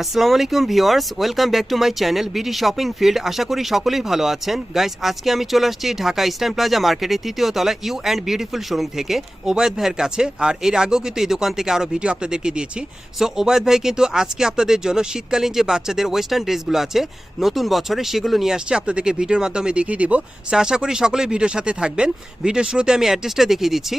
আসসালামু আলাইকুম viewers, welcome back to my channel BD shopping field. আশা করি সকলেই ভালো আছেন। গাইস, আজকে আমি চলে আসছি ঢাকা ইস্টার্ন প্লাজা মার্কেটের তৃতীয় তলা ইউ অ্যান্ড বিউটিফুল শোরুম থেকে ওবায়দ ভাইয়ের কাছে। আর এর আগেও কিন্তু এই দোকান থেকে আরও ভিডিও আপনাদেরকে দিয়েছি। সো, ওবায়দ ভাই কিন্তু আজকে আপনাদের জন্য শীতকালীন যে বাচ্চাদের ওয়েস্টার্ন ড্রেসগুলো আছে, নতুন বছরে সেগুলো নিয়ে আসছে। আপনাদেরকে ভিডিওর মাধ্যমে দেখিয়ে দিব। সো, আশা করি সকলেই ভিডিওর সাথে থাকবেন। ভিডিওর শুরুতে আমি অ্যাড্রেসটা দেখিয়ে দিচ্ছি।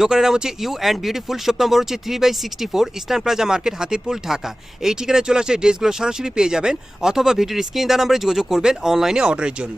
দোকানের নাম হচ্ছে U and beautiful, shop number হচ্ছে three by sixty four Eastern Plaza market, Hatirpul, Dhaka. এই ঠিকানায় চলে আসলে ড্রেসগুলো সরাসরি পেয়ে যাবেন অথবা ভিডিওর স্ক্রিন দেওয়া নাম্বারে যোগাযোগ করবেন অনলাইনে অর্ডারের জন্য।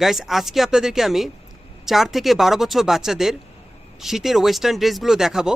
গাইস আজকে আপনাদেরকে আমি চার থেকে বারো বছর বাচ্চাদের শীতের ওয়েস্টার্ন ড্রেসগুলো দেখাবো।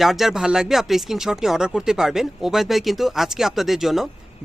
যার যার ভালো লাগবে আপনি স্ক্রিনশট নিয়ে অর্ডার করতে পারবেন। ওবায়দ ভাই কিন্তু আজকে আপনাদের জন্য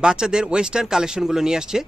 বাচ্চাদের ওয়েস্টার্ন কালেকশনগুলো নিয়ে আসছে।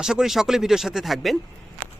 আশা করি সকলে ভিডিওর সাথে থাকবেন।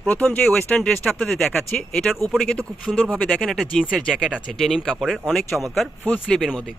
প্রথম যে ওয়েস্টার্ন ড্রেসটা আপনাদের দেখাচ্ছি, এটার উপরে কিন্তু খুব সুন্দরভাবে দেখেন একটা জিন্সের জ্যাকেট আছে, ডেনিম কাপড়ের, অনেক চমৎকার, ফুল স্লিভের মধ্যে।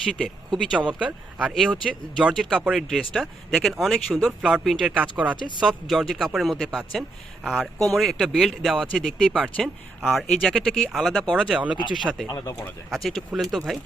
শীতের খুবই চমৎকার। আর এ হচ্ছে জর্জের কাপড়ের ড্রেসটা। দেখেন অনেক সুন্দর ফ্লাওয়ার প্রিন্টের কাজ করা আছে। সফট জর্জের কাপড়ের মধ্যে পাচ্ছেন। আর কোমরে একটা বেল্ট দেওয়া আছে দেখতেই পারছেন। আর এই জ্যাকেটটা কি আলাদা পরা যায় অন্য কিছুর সাথে? আলাদা পড়া যায়। আচ্ছা একটু খুলেন তো ভাই।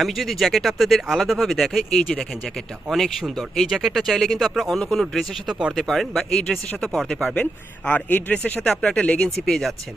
আমি যদি জ্যাকেট আপনাদের আলাদাভাবে দেখাই এই যে দেখেন জ্যাকেটটা অনেক সুন্দর। এই জ্যাকেটটা চাইলে কিন্তু আপনারা অন্য কোনো ড্রেসের সাথে পরতে পারেন বা এই ড্রেসের সাথে পরতে পারবেন। আর এই ড্রেসের সাথে আপনারা একটা লেগেন্সি পেয়ে যাচ্ছেন।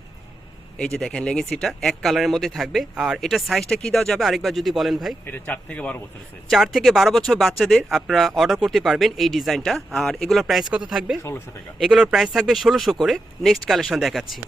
এই যে দেখেন লেগেন্সিটা এক কালারের মধ্যে থাকবে। আর এটা সাইজটা কি দেওয়া যাবে? আরেকবার যদি বলেন ভাই। এটা চার থেকে বারো বছরের সাইজ চার থেকে বারো বছর বাচ্চাদের আপনারা অর্ডার করতে পারবেন এই ডিজাইনটা আর এগুলোর প্রাইস কত থাকবে? ষোলোশো টাকা। এগুলোর প্রাইস থাকবে ষোলোশো করে। নেক্সট কালেকশন দেখাচ্ছি।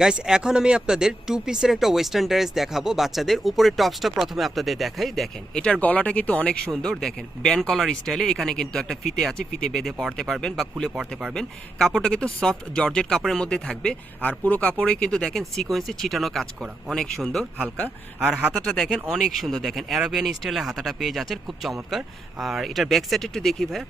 গাইস এখন আমি আপনাদের টু পিসের একটা ওয়েস্টার্ন ড্রেস দেখাবো বাচ্চাদের। উপরে টপসটা প্রথমে আপনাদের দেখাই। দেখেন, এটার গলাটা কিন্তু অনেক সুন্দর। দেখেন ব্যান্ড কলার স্টাইলে এখানে কিন্তু একটা ফিতে আছে। ফিতে বেঁধে পড়তে পারবেন বা খুলে পড়তে পারবেন। কাপড়টা কিন্তু সফট জর্জেট কাপড়ের মধ্যে থাকবে। আর পুরো কাপড়ে কিন্তু দেখেন সিকোয়েন্সে ছিটানো কাজ করা। অনেক সুন্দর, হালকা। আর হাতাটা দেখেন অনেক সুন্দর। দেখেন অ্যারাবিয়ান স্টাইলের হাতাটা পেয়ে যাচ্ছেন। খুব চমৎকার। আর এটার ব্যাক সাইড একটু দেখি ভাইয়া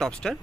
টপসটার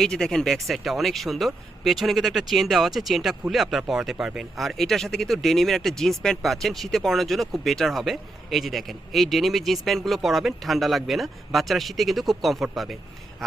এই যে দেখেন ব্যাক সাইডটা অনেক সুন্দর। পেছনে কিন্তু একটা চেন দেওয়া আছে চেনটা খুলে আপনারা পরাতে পারবেন। আর এটার সাথে কিন্তু ডেনিমের একটা জিন্স প্যান্ট পাচ্ছেন। শীতে পরানোর জন্য খুব বেটার হবে। এই যে দেখেন, এই ডেনিমের জিন্স প্যান্টগুলো পরাবেন, ঠান্ডা লাগবে না। বাচ্চারা শীতে কিন্তু খুব কমফোর্ট পাবে।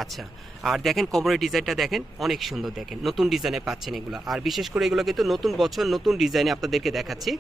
আচ্ছা আর দেখেন কোমরের ডিজাইনটা দেখেন, অনেক সুন্দর দেখেন। নতুন ডিজাইনে পাচ্ছেন এগুলো। আর বিশেষ করে এগুলো কিন্তু নতুন বছর, নতুন ডিজাইনে আপনাদেরকে দেখাচ্ছি।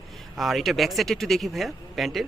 আর এটা ব্যাক সাইডটা একটু দেখি ভাইয়া প্যান্টের।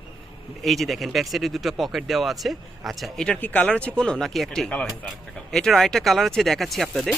এই যে দেখেন ব্যাক সাইডে দুটো পকেট দেওয়া আছে। আচ্ছা এটার কি কালার আছে কোনো, নাকি একটাই এটার আরেকটা কালার আছে, দেখাচ্ছি আপনাদের।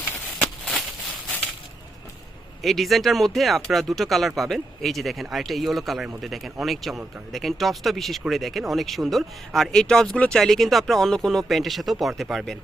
এই ডিজাইনটার মধ্যে আপনারা দুটো কালার পাবেন। এই যে দেখেন, আরেকটা ইয়েলো কালারের মধ্যে দেখেন, অনেক চমৎকার। দেখেন টপসটা বিশেষ করে দেখেন, অনেক সুন্দর। আর এই টপসগুলো চাইলে কিন্তু আপনারা অন্য কোনো প্যান্টের সাথেও পরতে পারবেন।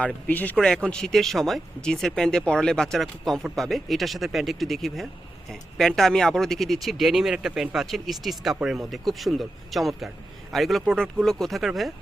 আর বিশেষ করে এখন শীতের সময়, জিন্সের প্যান্ট দিয়ে পরালে বাচ্চারা খুব কমফোর্ট পাবে। এটার সাথে প্যান্ট একটু দেখি ভাইয়া। হ্যাঁ প্যান্টটা আমি আবারও দেখিয়ে দিচ্ছি ডেনিমের একটা প্যান্ট পাচ্ছেন, স্টিচ কাপড়ের মধ্যে। খুব সুন্দর, চমৎকার। আর এগুলো প্রোডাক্টগুলো কোথাকার ভাইয়া?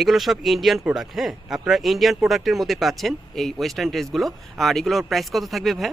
এগুলো সব ইন্ডিয়ান প্রোডাক্ট হ্যাঁ? আপনারা ইন্ডিয়ান প্রোডাক্টের মধ্যে পাচ্ছেন এই ওয়েস্টার্ন ড্রেসগুলো আর এগুলোর প্রাইস কত থাকবে ভাই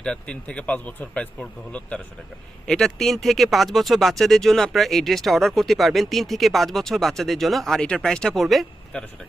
এটা তিন থেকে পাঁচ বছর প্রাইস পড়বে হলো তেরোশো টাকা। এটা তিন থেকে পাঁচ বছর বাচ্চাদের জন্য আপনারা এই ড্রেসটা অর্ডার করতে পারবেন। তিন থেকে পাঁচ বছর বাচ্চাদের জন্য। আর এটার প্রাইসটা পড়বে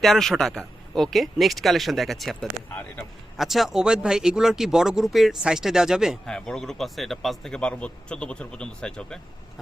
তেরোশো টাকা। ওকে নেক্সট কালেকশন দেখাচ্ছি আপনাদের। আর এটা আচ্ছা ওবায়দ ভাই এগুলোর কি বড় গ্রুপের সাইজটা দেওয়া যাবে? হ্যাঁ বড় গ্রুপ আছে এটা পাঁচ থেকে বারো বছর চোদ্দ বছর পর্যন্ত সাইজ হবে।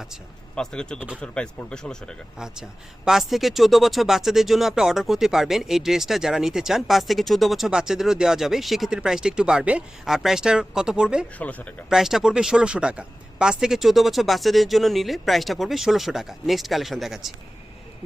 আচ্ছা। পাঁচ থেকে চোদ্দ বছর প্রাইস পড়বে ষোলোশো টাকা। আচ্ছা। পাঁচ থেকে চোদ্দ বছর বাচ্চাদের জন্য আপনি অর্ডার করতে পারবেন এই ড্রেসটা যারা নিতে চান। পাঁচ থেকে চোদ্দ বছর বাচ্চাদেরও দেওয়া যাবে সেক্ষেত্রে প্রাইসটা একটু বাড়বে। আর প্রাইসটা কত পড়বে? ষোলোশো টাকা। প্রাইসটা পড়বে ষোলোশো টাকা। পাঁচ থেকে চোদ্দ বছর বাচ্চাদের জন্য নিলে প্রাইসটা পড়বে ষোলোশো টাকা। নেক্সট কালেকশন দেখাচ্ছি।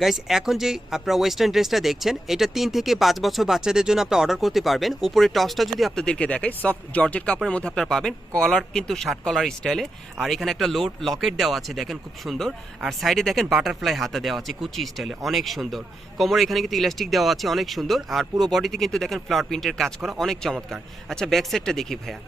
গাইস এখন যে আপনারা ওয়েস্টার্ন ড্রেসটা দেখছেন, এটা তিন থেকে পাঁচ বছর বাচ্চাদের জন্য আপনারা অর্ডার করতে পারবেন। উপরে টসটা যদি আপনাদেরকে দেখাই সফট জর্জের কাপড়ের মধ্যে আপনারা পাবেন। কলার কিন্তু শার্ট কলার স্টাইলে আর এখানে একটা লোড লকেট দেওয়া আছে, দেখেন খুব সুন্দর। আর সাইডে দেখেন বাটারফ্লাই হাতা দেওয়া আছে, কুচি স্টাইলে অনেক সুন্দর। কোমরে এখানে কিন্তু ইলাস্টিক দেওয়া আছে, অনেক সুন্দর। আর পুরো বডিতে কিন্তু দেখেন ফ্লাওয়ার প্রিন্টের কাজ করা, অনেক চমৎকার। আচ্ছা ব্যাক সাইডটা দেখি ভাইয়া।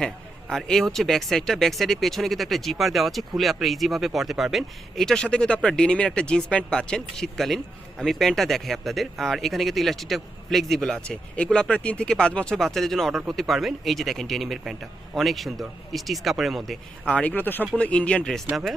হ্যাঁ আর এই হচ্ছে ব্যাক সাইডটা ব্যাক সাইডের পেছনে কিন্তু একটা জিপার দেওয়া আছে খুলে আপনারা ইজিভাবে পড়তে পারবেন। এটার সাথে কিন্তু আপনার ডেনিমের একটা জিন্স প্যান্ট পাচ্ছেন শীতকালীন। আমি প্যান্টটা দেখাই আপনাদের। আর এখানে কিন্তু ইলাস্টিকটা ফ্লেক্সিবল আছে। এগুলো আপনারা তিন থেকে পাঁচ বছর বাচ্চাদের জন্য অর্ডার করতে পারবেন। এই যে দেখেন ডেনিমের প্যান্টটা। অনেক সুন্দর। স্টিচ কাপড়ের মধ্যে। আর এগুলো তো সম্পূর্ণ ইন্ডিয়ান ড্রেস না ভাই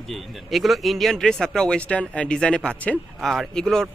এগুলো ইন্ডিয়ান ড্রেস আপনারা ওয়েস্টার্ন ডিজাইনে পাচ্ছেন। আর এগুলোর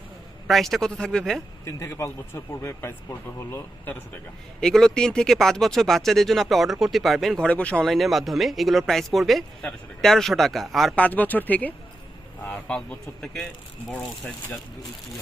প্রাইসটা কত থাকবে ভাইয়া? তিন থেকে পাঁচ বছর পড়বে প্রাইস পড়বে হলো তেরোশো টাকা। এগুলো তিন থেকে পাঁচ বছর বাচ্চাদের জন্য আপনি অর্ডার করতে পারবেন ঘরে বসে অনলাইনের মাধ্যমে। এগুলোর প্রাইস পড়বে তেরোশো টাকা। আর পাঁচ বছর থেকে? আর পাঁচ বছর থেকে বড় সাইজ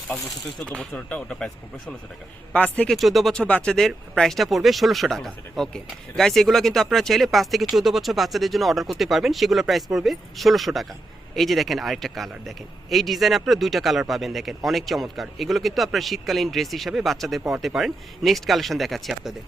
পাঁচ বছর থেকে চোদ্দ বছরটা ওটা প্রাইস পড়বে ষোলোশো টাকা। পাঁচ থেকে চোদ্দ বছর বাচ্চাদের প্রাইসটা পড়বে ষোলোশো টাকা। 1600 টাকা। ওকে গাইস এগুলো কিন্তু আপনারা চাইলে পাঁচ থেকে চোদ্দ বছর বাচ্চাদের জন্য অর্ডার করতে পারবেন। সেগুলোর প্রাইস পড়বে ষোলোশো টাকা। এই যে দেখেন আরেকটা কালার দেখেন। এই ডিজাইন আপনারা দুইটা কালার পাবেন, দেখেন। অনেক চমৎকার। এগুলো কিন্তু আপনারা শীতকালীন ড্রেস হিসাবে বাচ্চাদের পরতে পারেন। নেক্সট কালেকশন দেখাচ্ছি আপনাদের।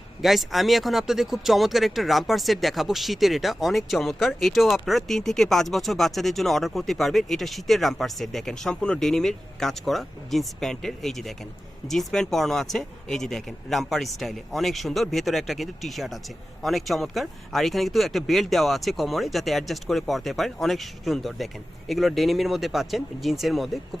গাইস আমি এখন আপনাদের খুব চমৎকার একটা রাম্পার সেট দেখাবো শীতের এটা। অনেক চমৎকার। এটাও আপনারা তিন থেকে পাঁচ বছর বাচ্চাদের জন্য অর্ডার করতে পারবেন। এটা শীতের রাম্পার সেট দেখেন। সম্পূর্ণ ডেনিমের কাজ করা জিন্স প্যান্টের এই যে দেখেন। জিন্স প্যান্ট পরানো আছে। এই যে দেখেন রাম্পার স্টাইলে। অনেক সুন্দর ভেতরে একটা কিন্তু টি শার্ট আছে। অনেক চমৎকার। আর এখানে কিন্তু একটা বেল্ট দেওয়া আছে কোমরে যাতে অ্যাডজাস্ট করে পরতে পারেন। অনেক সুন্দর দেখেন। এগুলো ডেনিমের মধ্যে পাচ্ছেন জিন্সের মধ্যে খুব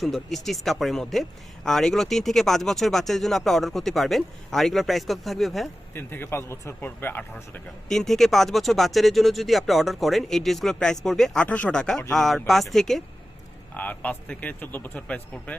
সুন্দর স্টিচ কাপড়ের মধ্যে। আর এগুলো তিন থেকে পাঁচ বছর বাচ্চাদের জন্য আপনারা অর্ডার করতে পারবেন। আর এগুলোর প্রাইস কত থাকবে ভাইয়া? তিন থেকে পাঁচ বছর পড়বে আঠারোশো টাকা। তিন থেকে পাঁচ বছর বাচ্চাদের জন্য যদি আপনি অর্ডার করেন এই ড্রেসগুলোর প্রাইস পড়বে আঠারোশো টাকা। আর পাঁচ থেকে আর পাঁচ থেকে চোদ্দ বছর প্রাইস পড়বে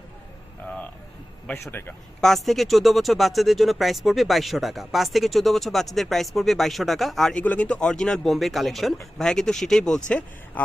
বাইশশো টাকা। পাঁচ থেকে চোদ্দ বছর বাচ্চাদের জন্য প্রাইস পড়বে বাইশশো টাকা। পাঁচ থেকে চোদ্দ বছর বাচ্চাদের প্রাইস পড়বে বাইশশো টাকা। আর এগুলো কিন্তু অরিজিনাল বোম্বের কালেকশন ভাইয়া কিন্তু সেটাই বলছে।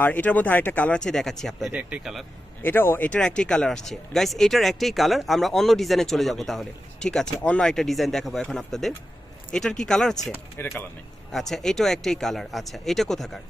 আর এটার মধ্যে আরেকটা কালার আছে দেখাচ্ছি আপনাদের। একটাই কালার এটা এটার একটাই কালার আসছে। গাইস এটার একটাই কালার আমরা অন্য ডিজাইনে চলে যাব তাহলে। ঠিক আছে অন্য একটা ডিজাইন দেখাবো এখন আপনাদের। এটার কি কালার আছে? এটা কালার নেই। আচ্ছা এটাও একটাই কালার আচ্ছা এটা কোথাকার?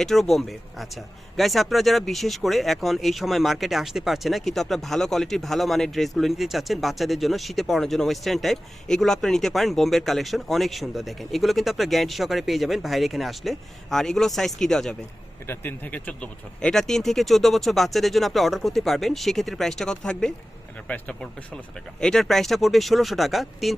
এটারও বোম্বে। আচ্ছা। গাইস আপনারা যারা বিশেষ করে এখন এই সময় মার্কেটে আসতে পারছে না কিন্তু আপনারা ভালো কোয়ালিটির ভালো মানের ড্রেসগুলো নিতে চাচ্ছেন বাচ্চাদের জন্য শীতে পরানোর জন্য ওয়েস্টার্ন টাইপ এগুলো আপনারা নিতে পারেন বোম্বের কালেকশন অনেক সুন্দর দেখেন। এগুলো কিন্তু আপনারা গ্যারান্টি সহকারে পেয়ে যাবেন বাইরে এখানে আসলে। আর এগুলো সাইজ কি দেওয়া যাবে? এটা তিন থেকে চোদ্দ বছর। এটা তিন থেকে চোদ্দ বছর বাচ্চাদের জন্য আপনি অর্ডার করতে পারবেন। সেক্ষেত্রে প্রাইসটা কত থাকবে? এটার প্রাইসটা পড়বে ষোলোশো টাকা। এটার প্রাইসটা পড়বে ষোলোশো টাকা তিন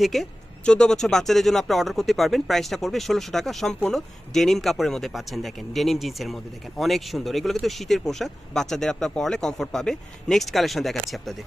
থেকে চোদ্দ বছর বাচ্চাদের জন্য আপনি অর্ডার করতে পারবেন। প্রাইসটা পড়বে ষোলোশো টাকা। সম্পূর্ণ ডেনিম কাপড়ের মধ্যে পাচ্ছেন দেখেন। ডেনিম জিন্সের মধ্যে দেখেন। অনেক সুন্দর। এগুলো কিন্তু শীতের পোশাক। বাচ্চাদের আপনার পরলে কমফোর্ট পাবে। নেক্সট কালেকশন দেখাচ্ছি আপনাদের।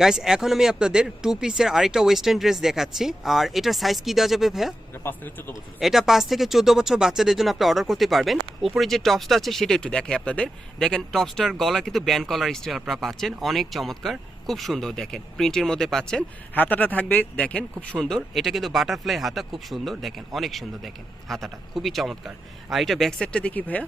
গাইস এখন আমি আপনাদের টু পিসের আরেকটা ওয়েস্টার্ন ড্রেস দেখাচ্ছি। আর এটার সাইজ কি দেওয়া যাবে ভাইয়া? এটা পাঁচ থেকে চোদ্দ বছর। এটা পাঁচ থেকে চোদ্দ বছর বাচ্চাদের জন্য আপনি অর্ডার করতে পারবেন। উপরে যে টপসটা আছে সেটা একটু দেখে আপনাদের। দেখেন টপসটার গলা কিন্তু ব্যান্ড কলার স্টাইল আপনারা পাচ্ছেন। অনেক চমৎকার। খুব সুন্দর, দেখেন। প্রিন্টের মধ্যে পাচ্ছেন। হাতাটা থাকবে, দেখেন, খুব সুন্দর। এটা কিন্তু বাটারফ্লাই হাতা, খুব সুন্দর, দেখেন, অনেক সুন্দর, দেখেন, হাতাটা। খুবই চমৎকার। আর এটা ব্যাক সাইডটা দেখি ভাইয়া।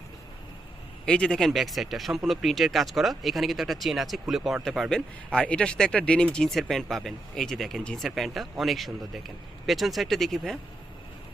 এই যে দেখেন ব্যাক সাইডটা সম্পূর্ণ প্রিন্টের কাজ করা। এখানে কিন্তু একটা চেন আছে, খুলে পড়াতে পারবেন। আর এটার সাথে একটা ডেনিম জিন্সের প্যান্ট পাবেন। এই যে দেখেন জিন্সের প্যান্টটা অনেক সুন্দর, দেখেন। পেছন সাইডটা দেখি ভাইয়া।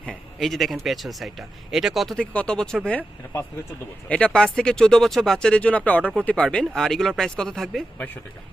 হ্যাঁ এই যে দেখেন পেছন সাইডটা এটা কত থেকে কত বছর ভাইয়া? এটা পাঁচ থেকে চোদ্দ বছর। এটা পাঁচ থেকে চোদ্দ বছর বাচ্চাদের জন্য আপনি অর্ডার করতে পারবেন। আর এগুলোর প্রাইস কত থাকবে?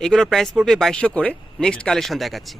এগুলোর প্রাইস পড়বে বাইশশো করে। নেক্সট কালেকশন দেখাচ্ছি।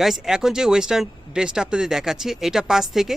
গাইস এখন যে ওয়েস্টার্ন ড্রেসটা আপনাদের দেখাচ্ছি এটা পাঁচ থেকে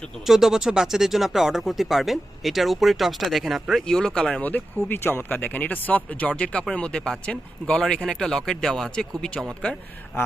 চোদ্দ বছর। চোদ্দ বছর বাচ্চাদের জন্য আপনারা অর্ডার করতে পারবেন। এটার উপরে টপসটা দেখেন আপনারা ইয়েলো কালারের মধ্যে খুবই চমৎকার দেখেন। এটা সফট জর্জেট কাপড়ের মধ্যে পাচ্ছেন। গলার এখানে একটা লকেট দেওয়া আছে খুবই চমৎকার।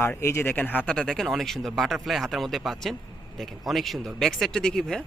আর এই যে দেখেন হাতাটা দেখেন অনেক সুন্দর। বাটারফ্লাই হাতার মধ্যে পাচ্ছেন। দেখেন অনেক সুন্দর। ব্যাক সাইডটা দেখি ভাইয়া।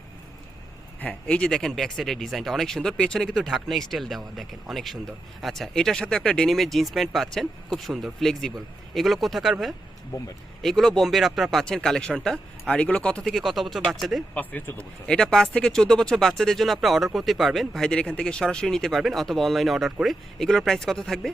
হ্যাঁ এই যে দেখেন ব্যাক সাইডের ডিজাইনটা অনেক সুন্দর। পেছনে কিন্তু ঢাকনা স্টাইল দেওয়া দেখেন অনেক সুন্দর। আচ্ছা এটার সাথে একটা ডেনিমের জিন্স প্যান্ট পাচ্ছেন খুব সুন্দর ফ্লেক্সিবল এগুলো কোথাকার ভাইয়া? বোম্বের এগুলো বোম্বের আপনারা পাচ্ছেন কালেকশনটা আর এগুলো কত থেকে কত বছর বাচ্চাদের? পাঁচ থেকে চোদ্দ বছর। এটা পাঁচ থেকে চোদ্দ বছর বাচ্চাদের জন্য আপনারা অর্ডার করতে পারবেন। ভাইদের এখান থেকে সরাসরি নিতে পারবেন অথবা অনলাইনে অর্ডার করে। এগুলোর প্রাইস কত থাকবে?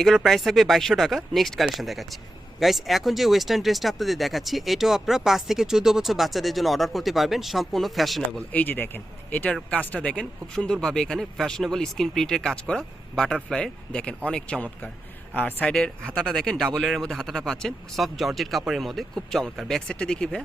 এগুলোর প্রাইস থাকবে বাইশশো টাকা। নেক্সট কালেকশন দেখাচ্ছি। গাইস এখন যে ওয়েস্টার্ন ড্রেসটা আপনাদের দেখাচ্ছি, এটাও আপনারা পাঁচ থেকে চোদ্দ বছর বাচ্চাদের জন্য অর্ডার করতে পারবেন, সম্পূর্ণ ফ্যাশনেবল এই যে দেখেন, এটার কাজটা দেখেন, খুব সুন্দরভাবে এখানে ফ্যাশনেবল স্ক্রিন প্রিন্টের কাজ করা বাটারফ্লাইয়ের দেখেন, অনেক চমৎকার। আর সাইডের হাতাটা দেখেন ডাবল এর মধ্যে হাতাটা পাচ্ছেন সফট জর্জের কাপড়ের মধ্যে, খুব চমৎকার। ব্যাক সাইডটা দেখি ভাইয়া।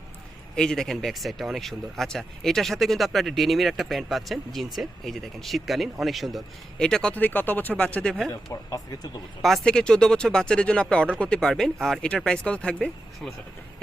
এই যে দেখেন ব্যাক সাইডটা অনেক সুন্দর। আচ্ছা এটার সাথে কিন্তু আপনার ডেনিমের একটা প্যান্ট পাচ্ছেন জিন্সের এই যে দেখেন শীতকালীন অনেক সুন্দর। এটা কত থেকে কত বছর বাচ্চাদের ভাই পাঁচ থেকে চোদ্দ বছর। পাঁচ থেকে চোদ্দ বছর বাচ্চাদের জন্য আপনি অর্ডার করতে পারবেন। আর এটার প্রাইস কত থাকবে?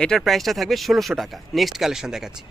এটার প্রাইসটা থাকবে ষোলোশো টাকা। নেক্সট কালেকশন দেখাচ্ছি।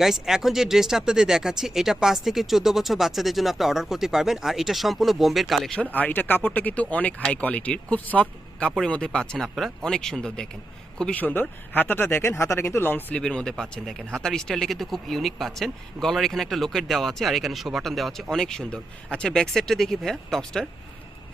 গাইস এখন যে ড্রেসটা আপনাদের দেখাচ্ছি এটা পাঁচ থেকে চোদ্দ বছর বাচ্চাদের জন্য আপনি অর্ডার করতে পারবেন। আর এটা সম্পূর্ণ বোম্বের কালেকশন আর এটা কাপড়টা কিন্তু অনেক হাই কোয়ালিটির খুব সফট কাপড়ের মধ্যে পাচ্ছেন আপনারা অনেক সুন্দর দেখেন। খুবই সুন্দর। হাতাটা দেখেন হাতাটা কিন্তু লং স্লিভের মধ্যে পাচ্ছেন দেখেন। হাতার স্টাইলটা কিন্তু খুব ইউনিক পাচ্ছেন। গলার এখানে একটা লোকেট দেওয়া আছে আর এখানে শোবাটন দেওয়া আছে অনেক সুন্দর। আচ্ছা ব্যাক সাইডটা দেখি ভাইয়া টপস্টার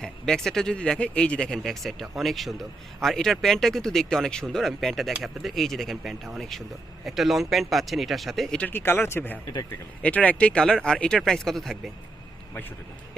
হ্যাঁ ব্যাক সাইডটা যদি দেখে এই যে দেখেন ব্যাক সাইডটা অনেক সুন্দর। আর এটার প্যান্টটা কিন্তু দেখতে অনেক সুন্দর। আমি প্যান্টটা দেখে আপনাদের এই যে দেখেন প্যান্টটা অনেক সুন্দর। একটা লং প্যান্ট পাচ্ছেন এটার সাথে। এটার কি কালার আছে ভাইয়া? এটা এটার একটাই কালার আর এটার প্রাইস কত থাকবে?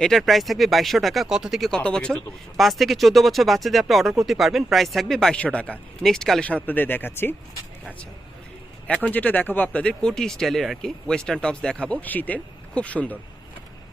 এটার প্রাইস থাকবে বাইশশো টাকা। কত থেকে কত বছর? 14 বছর। পাঁচ থেকে চোদ্দ বছর বাচ্চাদের আপনি অর্ডার করতে পারবেন প্রাইস থাকবে বাইশশো টাকা। নেক্সট কালেকশন আপনাদের দেখাচ্ছি। আচ্ছা। এখন যেটা দেখাবো আপনাদের কোটি স্টাইলের আর কি ওয়েস্টার্ন টপস দেখাবো শীতের খুব সুন্দর।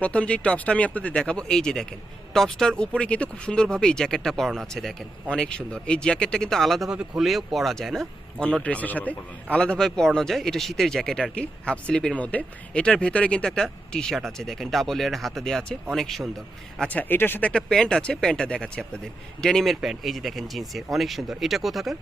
প্রথম যেই টপসটা আমি আপনাদের দেখাবো এই যে দেখেন টপস্টার উপরে কিন্তু খুব সুন্দরভাবে এই জ্যাকেটটা পরানো আছে দেখেন। অনেক সুন্দর। এই জ্যাকেটটা কিন্তু আলাদাভাবে খুলেও পরা যায় না অন্য ড্রেসের সাথে। আলাদাভাবে পরানো যায়। এটা শীতের জ্যাকেট আর কি হাফ স্লিপের মধ্যে। এটার ভেতরে কিন্তু একটা টি শার্ট আছে দেখেন ডাবল এর হাতা দেওয়া আছে অনেক সুন্দর। আচ্ছা এটার সাথে একটা প্যান্ট আছে প্যান্টটা দেখাচ্ছি আপনাদের। ডেনিমের প্যান্ট এই যে দেখেন জিন্সের অনেক সুন্দর। এটা কোথাকার?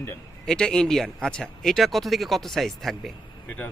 ইন্ডিয়ান এটা ইন্ডিয়ান আচ্ছা এটা কত থেকে কত সাইজ থাকবে? এটা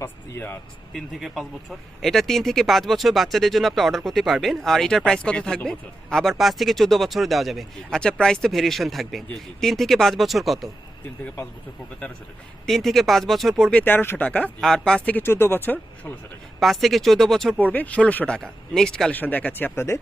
পাঁচ ইয়া তিন থেকে পাঁচ বছর? এটা তিন থেকে পাঁচ বছর বাচ্চাদের জন্য আপনি অর্ডার করতে পারবেন। আর এটার প্রাইস কত থাকবে? আবার পাঁচ থেকে চোদ্দ বছর দেওয়া যাবে। আচ্ছা প্রাইস তো ভেরিয়েশন থাকবে। তিন থেকে পাঁচ বছর কত? তিন থেকে পাঁচ বছর পড়বে তেরোশো টাকা। তিন থেকে পাঁচ বছর পড়বে তেরোশো টাকা। আর পাঁচ থেকে চোদ্দ বছর? ষোলোশো টাকা। পাঁচ থেকে চোদ্দ বছর পড়বে ষোলোশো টাকা। নেক্সট কালেকশন দেখাচ্ছি আপনাদের।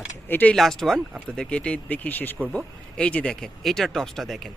আচ্ছা এটাই লাস্ট ওয়ান আপনাদেরকে এটাই দেখিয়ে শেষ করব। এই যে দেখেন এইটার টপসটা দেখেন।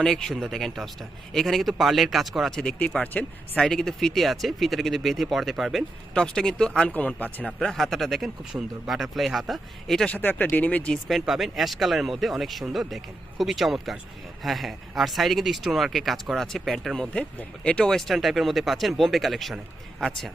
অনেক সুন্দর দেখেন টপসটা। এখানে কিন্তু পার্লের কাজ করা আছে দেখতেই পারছেন। সাইডে কিন্তু ফিতে আছে ফিতেটা কিন্তু বেঁধে পড়তে পারবেন। টপসটা কিন্তু আনকমন পাচ্ছেন আপনারা। হাতাটা দেখেন খুব সুন্দর বাটারফ্লাই হাতা। এটার সাথে একটা ডেনিমের জিন্স প্যান্ট পাবেন। অ্যাশ কালারের মধ্যে অনেক সুন্দর দেখেন খুবই চমৎকার। হ্যাঁ হ্যাঁ। আর সাইডে কিন্তু স্টোন ওয়ার্কের কাজ করা আছে প্যান্টের মধ্যে। এটা ওয়েস্টার্ন টাইপের মধ্যে পাচ্ছেন বোম্বে কালেকশনে আচ্ছা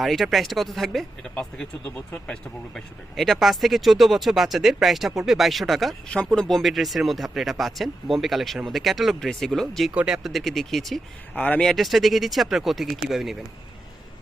আর এটা প্রাইসটা কত থাকবে? এটা পাঁচ থেকে চোদ্দ বছর প্রাইসটা পড়বে বাইশশো টাকা। এটা পাঁচ থেকে চোদ্দ বছর বাচ্চাদের প্রাইসটা পড়বে বাইশশো টাকা। সম্পূর্ণ বোম্বে ড্রেসের মধ্যে আপনি এটা পাচ্ছেন বোম্বে কালেকশনের মধ্যে। ক্যাটালগ ড্রেস এগুলো যে কোডে আপনাদেরকে দেখিয়েছি। আর আমি অ্যাড্রেসটা দেখিয়ে দিচ্ছি আপনারা কোথা কোথেকে কীভাবে নেবেন।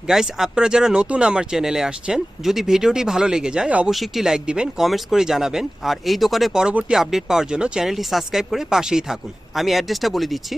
গাইস আপনারা যারা নতুন আমার চ্যানেলে আসছেন যদি ভিডিওটি ভালো লেগে যায় অবশ্যই একটি লাইক দিবেন কমেন্টস করে জানাবেন। আর এই দোকানে পরবর্তী আপডেট পাওয়ার জন্য চ্যানেলটি সাবস্ক্রাইব করে পাশেই থাকুন। আমি অ্যাড্রেসটা বলে দিচ্ছি।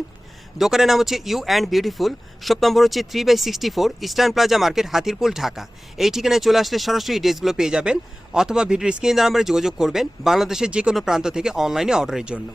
দোকানের নাম হচ্ছে U and beautiful, shop number হচ্ছে three by sixty four, Eastern Plaza market, Hatirpul, Dhaka. এই ঠিকানায় চলে আসলে সরাসরি ড্রেসগুলো পেয়ে যাবেন, অথবা ভিডিও স্ক্রিন নাম্বারে যোগাযোগ করবেন বাংলাদেশের যে কোনো প্রান্ত থেকে অনলাইনে অর্ডারের জন্য।